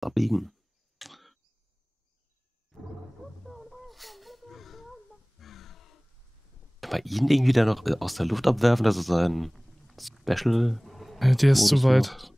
Abbiegen. Kann man ihn irgendwie da noch äh, aus der Luft abwerfen? Das ist ein Special. Ja, der ist zu weit.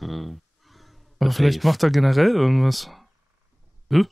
Hm. Aber vielleicht macht er generell irgendwas. Hm?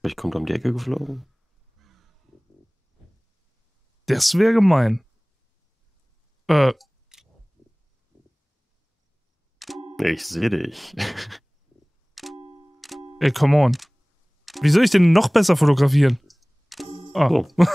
Vielleicht kommt er um die Ecke geflogen. Das wäre gemein. Äh. Ich sehe dich. Ey, come on. Wie soll ich den noch besser fotografieren? Ah. Oh.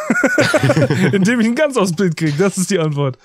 Indem ich ihn ganz aus Bild kriege, das ist die Antwort.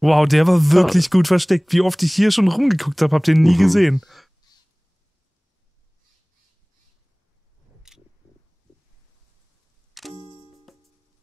Wow, der war wirklich ah. gut versteckt. Wie oft ich hier schon rumgeguckt habe, habt ihr nie mhm. gesehen.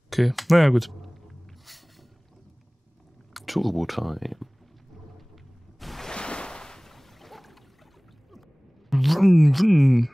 Okay, naja, gut. Turbo Time. Vroom, vroom.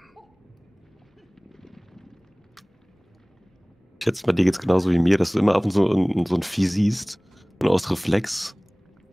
Ich schätze, bei dir geht es genauso wie mir, dass du immer ab und zu so, so ein Vieh siehst und aus Reflex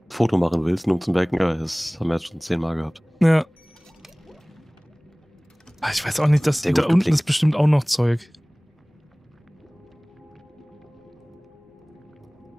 ein Foto machen willst, nur um zu merken, ja, das haben wir jetzt schon zehnmal gehabt. Ja. Ah, ich weiß auch nicht, dass da unten geblickt. ist bestimmt auch noch Zeug.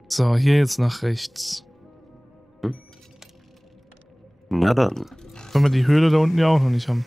So, hier jetzt nach rechts. Hm? Na dann. Wenn wir die Höhle da unten ja auch noch nicht haben.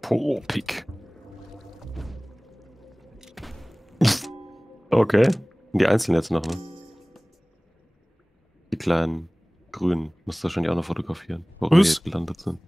Popik. okay. Die einzelnen jetzt noch, ne? Die kleinen grünen. Musst du wahrscheinlich auch noch fotografieren, wo wir jetzt gelandet sind.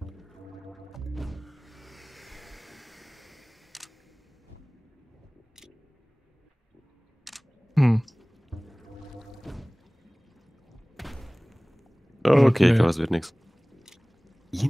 Okay, okay. ich glaube, es wird nichts.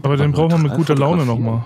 Aber den brauchen wir mit guter Laune nochmal.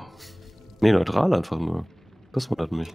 Nee, neutral einfach nur. Das wundert mich.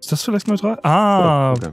Ist das vielleicht neutral? Ah. Oh, okay.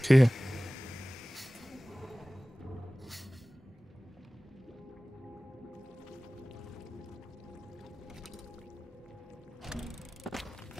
okay.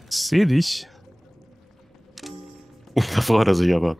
Seh dich. Da freut er sich aber.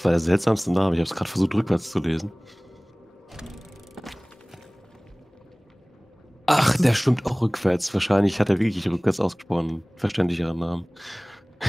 Das war der seltsamste Name. Ich habe es gerade versucht, rückwärts zu lesen. Ach, der stimmt auch rückwärts. Wahrscheinlich hat er wirklich rückwärts ausgesprochen. Verständlicherer Namen.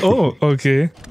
Oh, okay.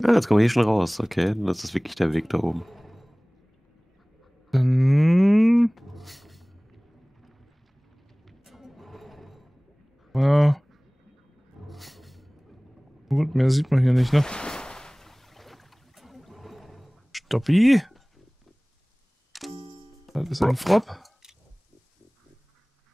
Ja, jetzt kommen wir hier schon raus. Okay, das ist wirklich der Weg da oben. Gut, mehr sieht man hier nicht, ne? Stoppi. Das ist ein Frop.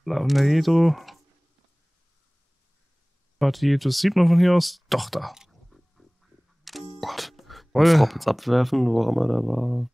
Lavenaedo. Partietus sieht man von hier aus. Doch, da. Gott. Voll. Frop jetzt abwerfen, wo auch immer da war.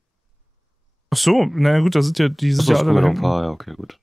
Ach so, naja gut, da sind ja, die sind ja alle. Noch ein paar, ja, okay, gut.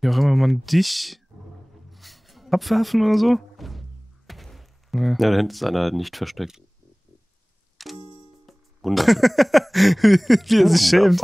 Wie auch immer man dich abwerfen oder so? Ja, ja da hinten ist einer nicht versteckt. Wunderbar. Wie er sich schämt.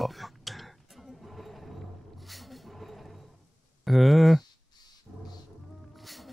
Äh,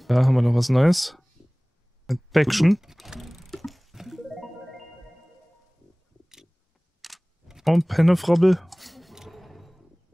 da haben wir noch was Neues. Ein. Und Pennefrobbel.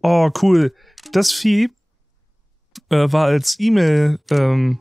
Oh, cool. Das Vieh äh, war als E-Mail, ähm,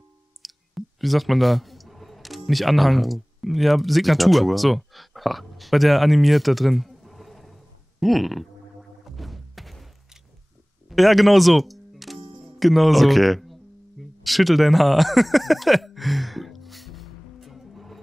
wie sagt man da? Nicht Anhang. Anhang. Ja, Signatur. Signatur. So. Ha. War der animiert da drin. Hm. Ja, genau so. Genau so. Okay. Schüttel dein Haar.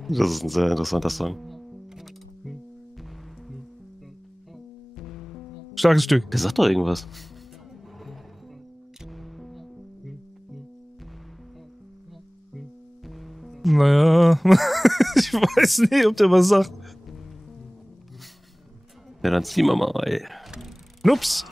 das ist ein sehr interessanter Song. Starkes Stück. Der sagt doch irgendwas. Naja, ich weiß nicht, ob der was sagt. Ja, dann ziehen wir mal, ey. Nups.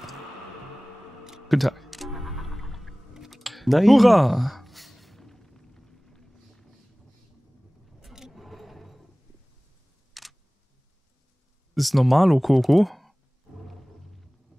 Guten Tag. Nein. Hurra. ist Normalo Coco.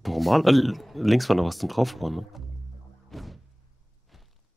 Normal? Äh, links war noch was zum draufhauen, ne?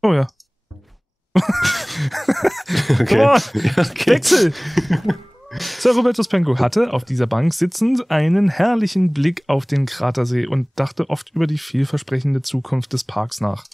Oh ja. Okay. Oh, okay. Wechsel! Sir Robertus Penco hatte auf dieser Bank sitzend einen herrlichen Blick auf den Kratersee und dachte oft über die vielversprechende Zukunft des Parks nach.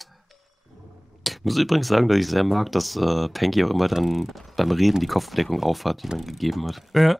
Ich muss übrigens sagen, dass ich sehr mag, dass äh, Panky auch immer dann beim Reden die Kopfbedeckung aufhat, die man gegeben hat. Ja,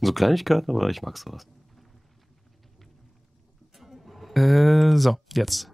So Kleinigkeiten, aber ich mag sowas. äh, so, jetzt.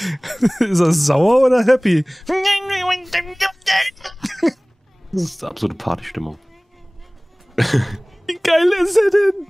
Ist er sauer oder happy? Das ist absolute Partystimmung. Wie geil ist er denn?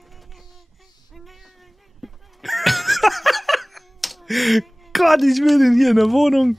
Gott, ich will den hier in der Wohnung.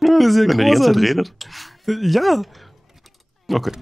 Das ist ja Wenn er die ganze Zeit redet. Ja, Okay.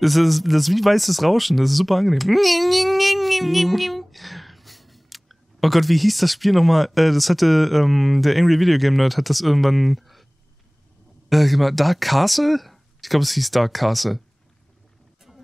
das ist, das ist wie weißes Rauschen. Das ist super angenehm. Oh Gott, wie hieß das Spiel nochmal? Äh, das hatte ähm, der Angry Video Game Nerd hat das irgendwann. Äh. Dark Castle? Ich glaube, es hieß Dark Castle.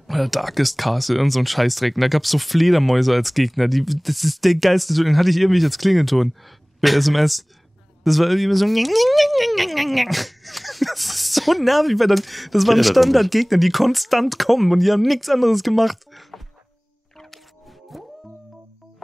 Oder Darkest Castle, irgend so ein Scheißdreck. Und da gab es so Fledermäuse als Gegner. Die, das ist der geilste Ton. Den hatte ich irgendwie als Klingelton für SMS. Das war irgendwie immer so. Das ist so nervig, weil dann, das waren Standardgegner, die konstant kommen und die haben nichts anderes gemacht.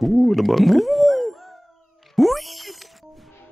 Uh, eine Bank. Uh. Hui.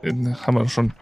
Den haben wir schon.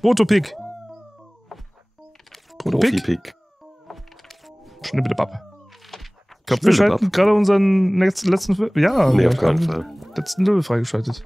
Protopick. Protopick. Schnippelebab. Ich glaube, wir schalten gerade unseren letzten, letzten Ja, Nee, auf keinen Fall. letzten Level freigeschaltet.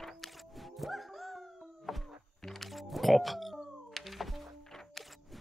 Rob.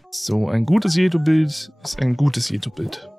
So, ein gutes Jeto-Bild ist ein gutes Jeto-Bild.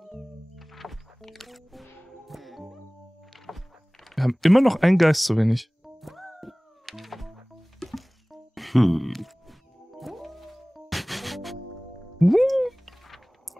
Wir haben immer noch einen Geist zu wenig. Hm.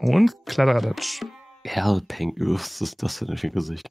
Und Kladderadatsch. Erlpeng, was ist das denn für ein Gesicht?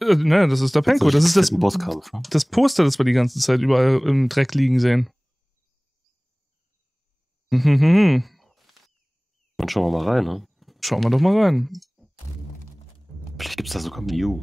Äh, ne, das ist der Penko. Das ist das, Bosskampf. Ne? das Poster, das wir die ganze Zeit überall im Dreck liegen sehen. Mhm. Dann schauen wir mal rein, ne? Schauen wir doch mal rein. Vielleicht gibt's da sogar Mew.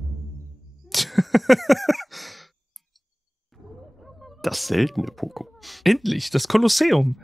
das seltene Pokémon. Endlich, das Kolosseum.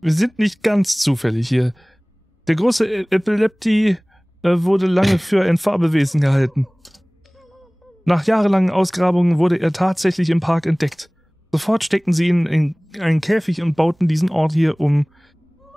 Wir sind nicht ganz zufällig hier. Der große Epilepti äh, wurde lange für ein Fabelwesen gehalten. Nach jahrelangen Ausgrabungen wurde er tatsächlich im Park entdeckt. Sofort steckten sie ihn in einen Käfig und bauten diesen Ort hier, um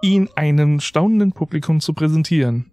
ihn einem staunenden Publikum zu präsentieren.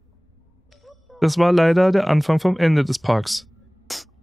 Das war leider der Anfang vom Ende des Parks.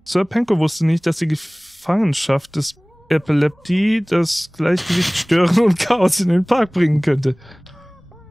Sir Penko wusste nicht, dass die Gefangenschaft des Epileptie das Gleichgewicht stören und Chaos in den Park bringen könnte.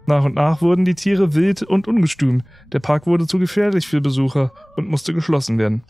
Nach und nach wurden die Tiere wild und ungestüm. Der Park wurde zu gefährlich für Besucher und musste geschlossen werden.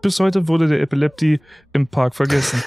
Bis heute wurde der Epileptie im Park vergessen.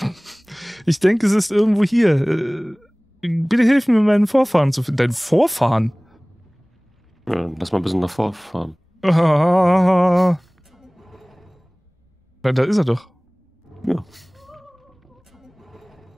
ich denke, es ist irgendwo hier. Äh, bitte hilf mir, meinen Vorfahren zu finden. Deinen Vorfahren? Ja, lass mal ein bisschen nach vorfahren. Ah. Na, da ist er doch. Ja.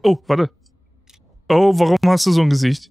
Oh, warte. Oh, warum hast du so ein Gesicht?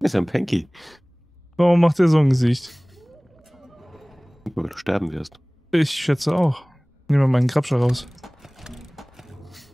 Ist ja ein Panky. Warum macht er so ein Gesicht? Weil du sterben wirst. Ich schätze auch. Nehmen wir meinen Grabscher raus.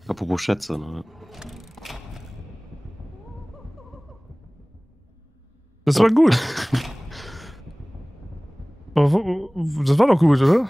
Apropos Schätze, ne? Das Ja. war gut. Wo- wo- das war doch gut, oder?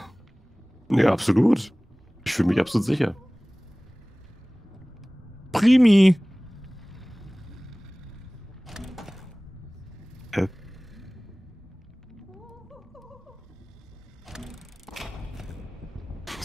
Ja, absolut. Ich fühle mich absolut sicher. Primi.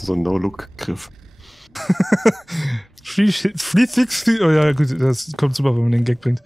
So ein No-Look-Griff. Fließig. Oh ja, gut, das kommt super, wenn man den Gag bringt.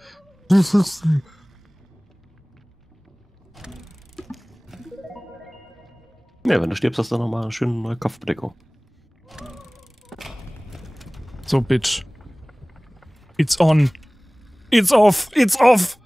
Ja, wenn du stirbst, hast du nochmal eine schöne neue Kopfbedeckung. So, Bitch. It's on. It's off. It's off.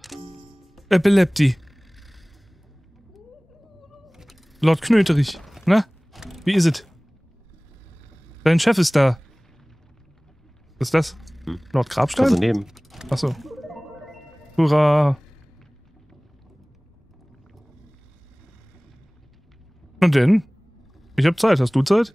Epilepti. Lord Knöterich. Na? Wie ist es? Dein Chef ist da. Was ist das? Hm. Lord Grabstein? nehmen. Achso. Hurra. Und denn? Ich hab Zeit. Hast du Zeit?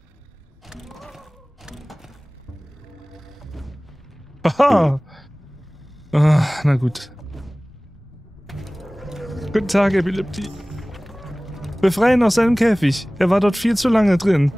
Haha. Ah, na gut. Guten Tag, Epileptie. Befreien aus seinem Käfig. Er war dort viel zu lange drin.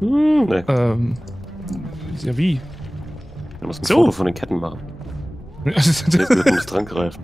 Hm, nee. Ähm. Ja, wie? Du musst ein So. Foto von den Ketten machen. Jetzt muss dran greifen.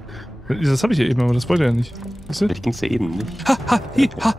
das habe ich ja eben, aber das wollte er nicht. Weißt du? Vielleicht ging es ja eben nicht. Ha, ha, hi, ha.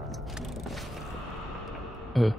Äh.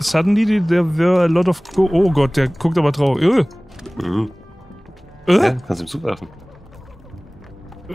Suddenly there were a lot of... Go oh Gott, der guckt aber traurig. Äh, Mhm. äh, Ja, kannst du ihm zuwerfen.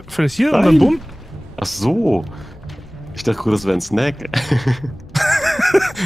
vielleicht hier und Nein. dann bumm? Ach so. Ich dachte das wäre ein Snack.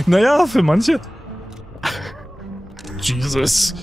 Naja, für manche. Jesus.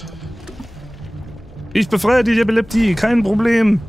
Ich befreie dich, Epileptie, kein Problem.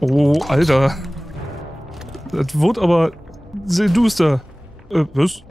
Oh, Alter. Das wurde aber sehr duster. Äh, was?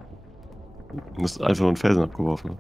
Du hast einfach nur einen Felsen abgeworfen.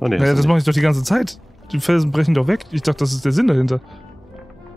Oh nee, Naja, das mache ich doch die ganze Zeit. Die Felsen brechen doch weg. Ich dachte, das ist der Sinn dahinter.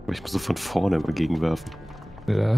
Aber ich muss so von vorne immer gegenwerfen. Ja.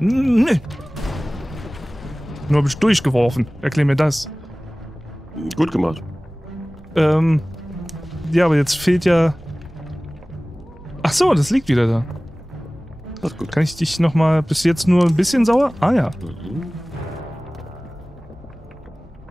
Nee. Nur hab ich durchgeworfen. Erklär mir das. Gut gemacht. Ähm. Ja, aber jetzt fehlt ja. Ach so, das liegt wieder da. Ist gut. Kann ich dich nochmal bis jetzt nur ein bisschen sauer? Ah ja, Mhm.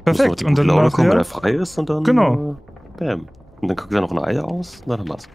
perfekt. Und dann Laune kommen, wenn er frei ist und dann. Genau. Äh, bam. Und dann guckt er noch ein Ei aus. Na, dann war's.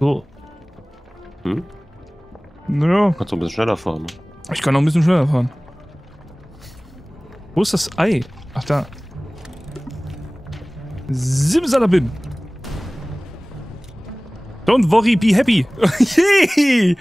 So. Hm? Naja, Kannst du ein bisschen schneller fahren. Ne? ich kann noch ein bisschen schneller fahren. Wo ist das Ei? Ach, da. Simsalabim. Don't worry, be happy. Yay.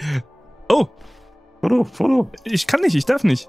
oh, Foto, Foto. ich kann nicht, ich darf nicht.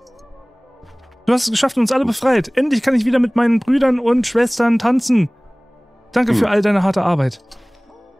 Du hast es geschafft und uns alle befreit. Endlich kann ich wieder mit meinen Brüdern und Schwestern tanzen. Danke für Hm. all deine harte Arbeit.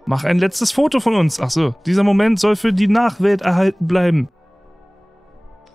Mach ein letztes Foto von uns. Ach so, dieser Moment soll für die Nachwelt erhalten bleiben.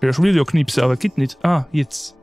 Ja, schon wieder Knipse, aber geht nicht. Ah, jetzt.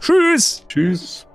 Tschüss. Tschüss.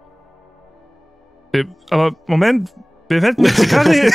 Äh, aber Moment, wer fällt mir die Karre?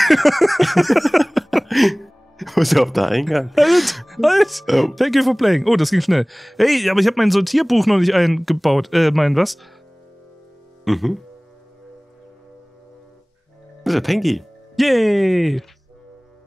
Wo ist auf der Eingang? halt, halt. Oh. Thank you for playing. Oh, das ging schnell. Hey, aber ich habe mein Sortierbuch noch nicht eingebaut. Äh, mein was? Mhm. Das ist der Pengi. Yay.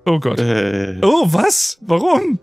Oh Gott. Äh, Oh, was? Warum?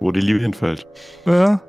wo die Liebe hinfällt. Ja.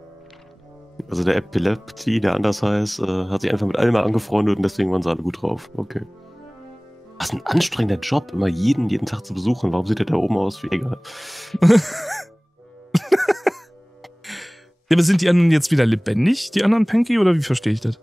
Also der Epileptie, der anders heißt, äh, hat sich einfach mit allem mal angefreundet und deswegen waren sie alle gut drauf. Okay. Was ein anstrengender Job, immer jeden, jeden Tag zu besuchen. Warum sieht der da oben aus? Wie egal. Aber sind die anderen jetzt wieder lebendig, die anderen Panky, oder wie verstehe ich das?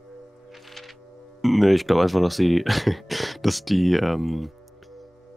Nee, ich glaube einfach, dass sie, dass die ähm,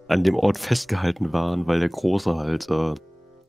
an dem Ort festgehalten waren, weil der Große halt äh,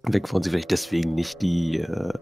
weg und sie vielleicht deswegen nicht die äh,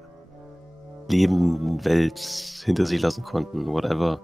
Lebenwelt hinter sich lassen konnten, whatever.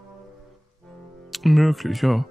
Möglich, ja.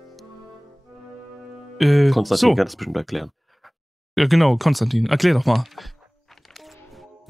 Äh, Konstantin so. kann das bestimmt erklären. Ja, genau, Konstantin. Erklär doch mal.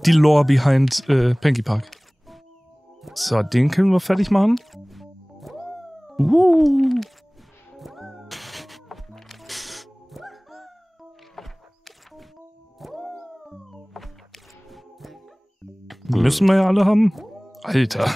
Die Lore behind äh, Panky Park. So, den können wir fertig machen. Uh. Müssen wir ja alle haben. Alter.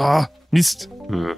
Ah, Mist. Hm.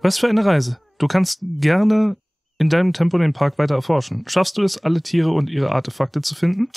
Was für eine Reise. Du kannst gerne in deinem Tempo den Park weiter erforschen. Schaffst du es, alle Tiere und ihre Artefakte zu finden?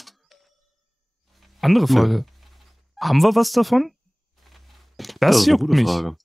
Andere Nö. Frage. Haben wir was davon? Das, eine juckt mich. Frage.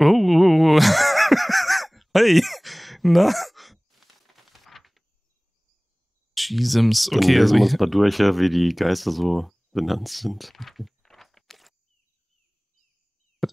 Oh, oh, oh. hey, na? Jesus, Dann okay, lesen also wir uns mal durch, ja, wie die Geister so benannt sind.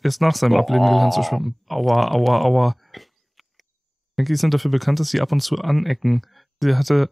Erst nach seinem Oh. Ableben gelernt zu schwimmen. Aua, aua, aua. Yankees sind dafür bekannt, dass sie ab und zu anecken. Sie hatte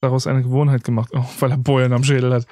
daraus eine Gewohnheit gemacht, oh, weil er Beulen am Schädel hat.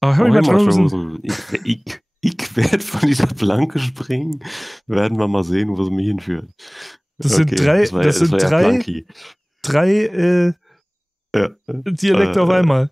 Aber Harry Oh, Matrosen, Matrosen. Ich, ich, Ich werde von dieser Planke springen. Werden wir mal sehen, wo sie mich hinführen. Das sind drei, das, war, das sind das drei, drei äh, ja. Dialekte äh, auf einmal.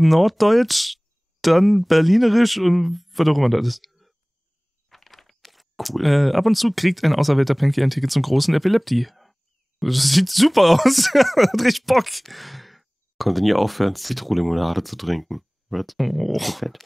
Norddeutsch, dann Berlinerisch und was auch immer das ist. Cool. Äh, ab und zu kriegt ein auserwählter Panky ein Ticket zum großen Epileptie. Das sieht super aus. Hat richtig Bock. Konnte nie aufhören, Zitronenlimonade zu trinken. Oh. So fett.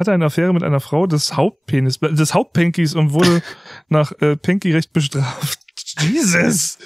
Hatte eine Affäre mit einer Frau des Hauptpenis, des Hauptpankys und wurde nach äh, Panky-Recht bestraft. Jesus!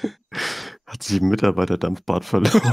Hat sich im Mitarbeiter-Dampfbad verloren.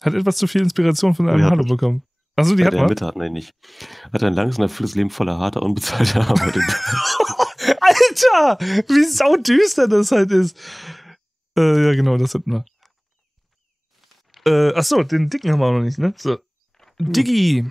hat etwas zu viel Inspiration von einem Hallo bekommen. Achso, die hat, hat man. Mitte hatten wir nicht. Hat ein langes und erfülltes Leben voller harter, unbezahlter Arbeit. Alter! Wie saudüster das halt ist. Äh, ja, genau, das hatten wir. Äh, achso, den Dicken haben wir auch noch nicht, ne? So. Diggi,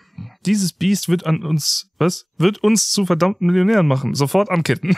dieses Biest wird an uns, was? Wird uns zu verdammten Millionären machen. Sofort anketten.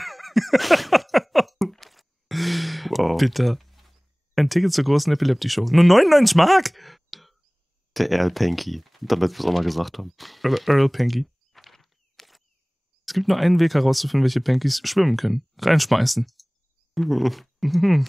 wow. Bitter. Ein Ticket zur großen Epileptie-Show. Nur 99 Mark? Der Earl Panky. Damit wir es auch mal gesagt haben. Earl, Earl Panky. Es gibt nur einen Weg herauszufinden, welche Pankys schwimmen können. Reinschmeißen. Mhm. Mhm.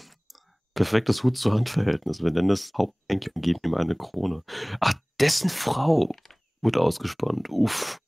Perfektes Hut-zu-Hand-Verhältnis. Wir nennen es Hauptpanky und geben ihm eine Krone. Ach, dessen Frau wurde ausgespannt. Uff.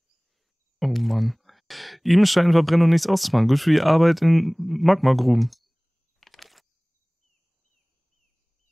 Oh Mann. Ihm scheint Verbrennung nichts auszumachen. Gut für die Arbeit in Magmagruben.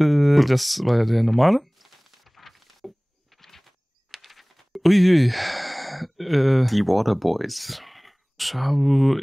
Äh, hm. Das war ja der normale. Uiui. Äh, die Waterboys. Schau,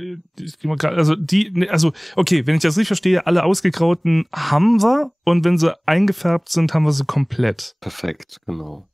also die, also okay, wenn ich das richtig verstehe, alle ausgegrauten haben wir und wenn sie eingefärbt sind, haben wir sie komplett. Perfekt, genau.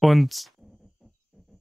Und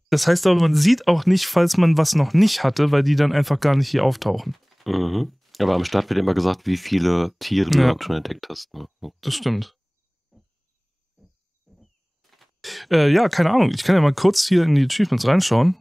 das heißt aber, man sieht auch nicht, falls man was noch nicht hatte, weil die dann einfach gar nicht hier auftauchen. Mhm. Aber am Start wird immer gesagt, wie viele Tiere du ja. schon entdeckt hast. Ne? Das stimmt. Äh, ja, keine Ahnung. Ich kann ja mal kurz hier in die Achievements reinschauen.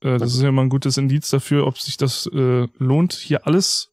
Äh, das ist ja mal ein gutes Indiz dafür, ob sich das äh, lohnt, hier alles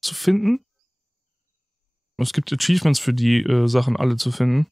zu finden. Es gibt Achievements für die äh, Sachen alle zu finden.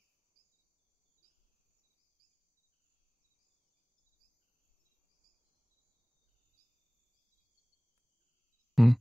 Hm.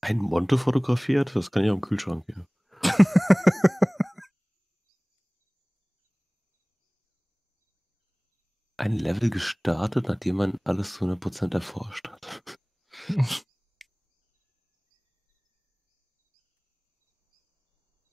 Ein Monte fotografiert? Das kann ja am Kühlschrank hier. ein Level gestartet, nachdem man alles zu 100% erforscht hat.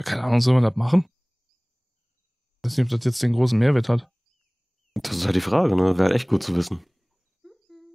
Keine Ahnung, soll man das machen? Ich weiß nicht, ob das jetzt den großen Mehrwert hat. Das ist halt die Frage, ne? Wäre halt echt gut zu wissen.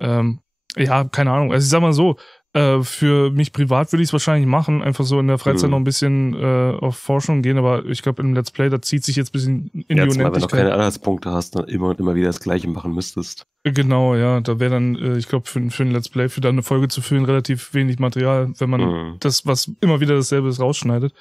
Ähm, ja, keine Ahnung. Also ich sag mal so, äh, für mich privat würde ich es wahrscheinlich machen, einfach so in der Freizeit mhm. noch ein bisschen äh, auf Forschung gehen, aber ich glaube im Let's Play, da zieht sich jetzt ein bisschen in ja, die Unendlichkeit. Wenn du keine Anhaltspunkte hast, dann immer und immer wieder das Gleiche machen müsstest. Genau, ja, da wäre dann, äh, ich glaube, für, für ein Let's Play, für dann eine Folge zu füllen, relativ wenig Material, wenn man mhm. das, was immer wieder dasselbe ist, rausschneidet.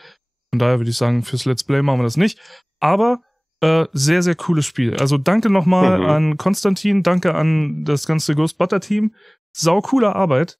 Von daher würde ich sagen, fürs Let's Play machen wir das nicht. Aber äh, sehr, sehr cooles Spiel. Also danke nochmal mhm. an Konstantin, danke an das ganze Ghost Butter Team. Sau coole Arbeit.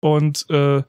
Und äh,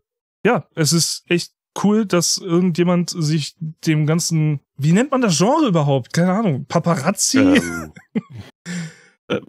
ja, es ist echt cool, dass irgendjemand sich dem ganzen, wie nennt man das Genre überhaupt? Keine Ahnung, Paparazzi? Ähm, äh,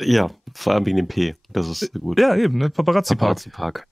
ja, vor allem wegen dem P. Das ist gut. Ja, eben, ne? Paparazzi Park. Paparazzi Park.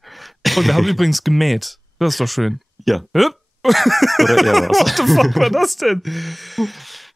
Und wir haben übrigens gemäht. Das ist doch schön. Ja. Oder eher was. What the fuck war das denn?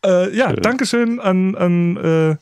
äh, ja, schön an, an, äh,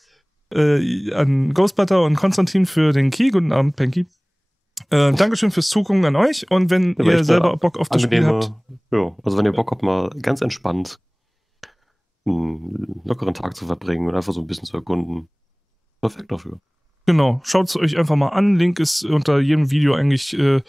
äh, an Ghostbutter und Konstantin für den Key. Guten Abend, Penky. Äh, Dankeschön fürs Zugucken an euch und wenn ja, ihr selber Bock auf das Spiel habt. Ja, also wenn ihr Bock habt, mal ganz entspannt einen lockeren Tag zu verbringen und einfach so ein bisschen zu erkunden. Perfekt dafür. Genau, schaut es euch einfach mal an. Link ist unter jedem Video eigentlich äh,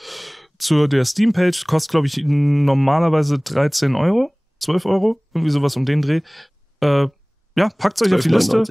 zur der Steam-Page. Kostet, glaube ich, normalerweise 13 Euro, 12 Euro, irgendwie sowas um den Dreh. Äh, ja, packt euch auf die Liste.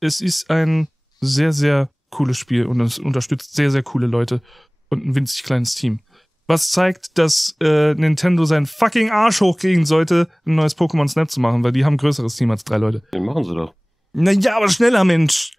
Es ist ein sehr, sehr cooles Spiel und es unterstützt sehr, sehr coole Leute und ein winzig kleines Team. Was zeigt, dass äh, Nintendo seinen fucking Arsch hochkriegen sollte, ein neues Pokémon Snap zu machen, weil die haben ein größeres Team als drei Leute. Den machen sie doch. Naja, aber schneller, Mensch.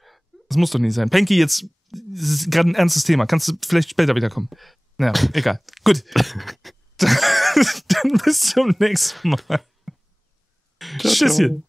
Das muss doch nicht sein. Penky, jetzt das ist gerade ein ernstes Thema. Kannst du vielleicht später wiederkommen? Naja, egal. Gut. Dann bis zum nächsten Mal. Tschüsschen.